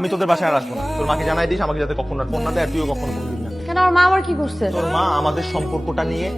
আমি তোদের বাসায় আর আসব না। তোর মাকে জানাই দিস আমাকে যাতে কখনো আর ফোন না দেয় আর তুইও কখনো ফোন দিবি না। কেন আমার মা আবার কি করছে? তোর মা আমাদের সম্পর্কটা নিয়ে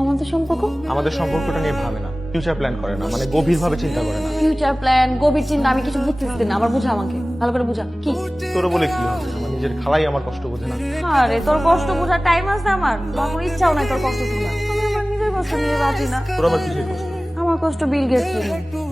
আমাদের সম্পর্ক? আমাদের সম্পর্কটা নিয়ে ভাবে না। ফিউচার প্ল্যান করে না মানে গভীর ভাবে চিন্তা করে না। ফিউচার প্ল্যান গভীর চিন্তা আমি কিছু বুঝতেছি না। আবার বুঝা আমাকে। ভালো করে বুঝা। কি? তোর বলে কি হবে? আমার নিজের খালাই আমার কষ্ট বোঝে না। আরে তোর কষ্ট বোঝার টাইম আছে আমার। আমার ইচ্ছাও নাই তোর কষ্ট শোনা আমি আমার নিজের কষ্ট নিয়ে বাঁচি না। তোর আবার কিসের কষ্ট? আমার কষ্ট বিল গেটস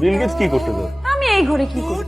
বিল গেটস কি করতে তোর? আমি এই ঘরে কি করি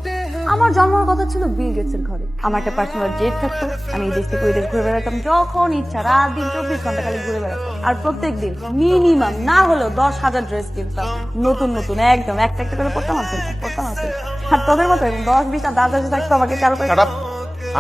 আমার জন্মের কথা ছিল বিল গেটস এর ঘরে। আমার একটা পার্সোনাল জেট থাকতো। আমি এই দেশ থেকে ওই দেশ ঘুরে বেড়াতাম। যখন ইচ্ছা রাত দিন চব্বিশ ঘণ্টা খালি ঘুরে বেড়াতাম। আর প্রত্যেক দিন মিনিমাম না হলেও দশ হাজার ড্রেস কিনতাম। নতুন নতুন একদম একটা একটা করে পড়তাম আসতে পড়তাম আসতে আর তোদের মতো এরকম দশ বিশটা দাদা যে থাকতো আমাকে পাঁচ।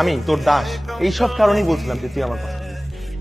আমি তোর দাস এইসব কারণেই বলছিলাম যে তুই আমার বুঝিস।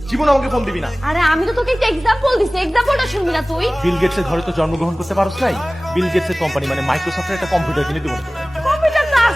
জীবন আমাকে ফোন দিবি না। আরে আমি তো তোকে একটা এক্সাম্পল দিছি। এক্সাম্পলটা শুনবি না তুই? বিল গেটসের ঘরে তো জন্মগ্রহণ করতে পারছ নাই? বিল গেটসের কোম্পানি মানে মাইক্রোসফটের একটা কম্পিউটার কিনে দিব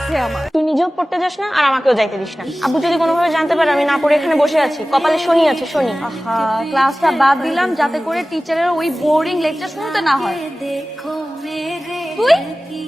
আছে আমার। তুই নিজেও পড়তে যাস না আর আমাকেও যাইতে দিস না। আব্বু যদি কোনোভাবে জানতে পারে আমি না পড়ে এখানে বসে আছি কপালে শনি আছে শনি। আহা ক্লাসটা বাদ দিলাম যাতে করে টিচারের ওই বোরিং লেকচার শুনতে না হয়। তুই?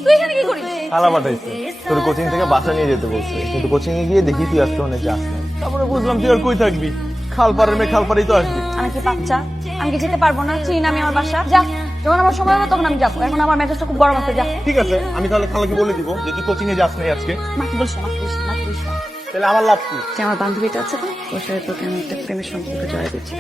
তুই এখানে কি করিস? খালা পাঠাইছে। তোর কোচিং থেকে বাসা নিয়ে যেতে বলছে। কিন্তু কোচিং এ গিয়ে দেখি তুই আজকে অনেক যাস তারপরে বুঝলাম তুই আর কই থাকবি? খালপাড়ের মেয়ে খালপাড়েই তো আসবি। আমি কি বাচ্চা? আমি কি যেতে পারব না? চিন আমি আমার বাসা। যা। যখন আমার সময় হবে তখন আমি যাব। এখন আমার মেজাজটা খুব গরম আছে যা। ঠিক আছে আমি তাহলে খালাকে বলে দিব যে তুই কোচিং এ যাস নাই আজকে। মাকে বলিস না মাকে বলিস না মাকে বলিস না। তাহলে আমার লাভ কি? যে আমার বান্ধবীটা আছে তো ওর সাথে তোকে আমি একটা প্রেমের সম্পর্কে জড়াই দিচ্ছি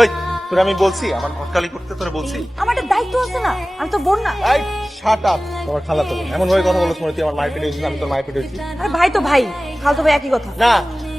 ওই তোর আমি বলছি আমার ঘটকালি করতে তোরা বলছি। আমার একটা দায়িত্ব আছে না আমি তো বোন না। এই শাট আপ তোমার খালা তো এমন ভাবে কথা বলছ মনে তুই আমার মায়ের পেটে হয়েছিস আমি তোর মায়ের পেটে হয়েছি আরে ভাই তো ভাই খালতো ভাই একই কথা। না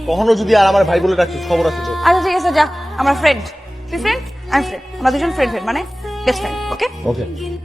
কখনো যদি আর আমার ভাই বলে ডাকিস খবর আছে তো আচ্ছা ঠিক আছে যা আমরা ফ্রেন্ড তুই ফ্রেন্ড আমি ফ্রেন্ড আমরা দুজন ফ্রেন্ড ফ্রেন্ড মানে? best friend okay? Okay.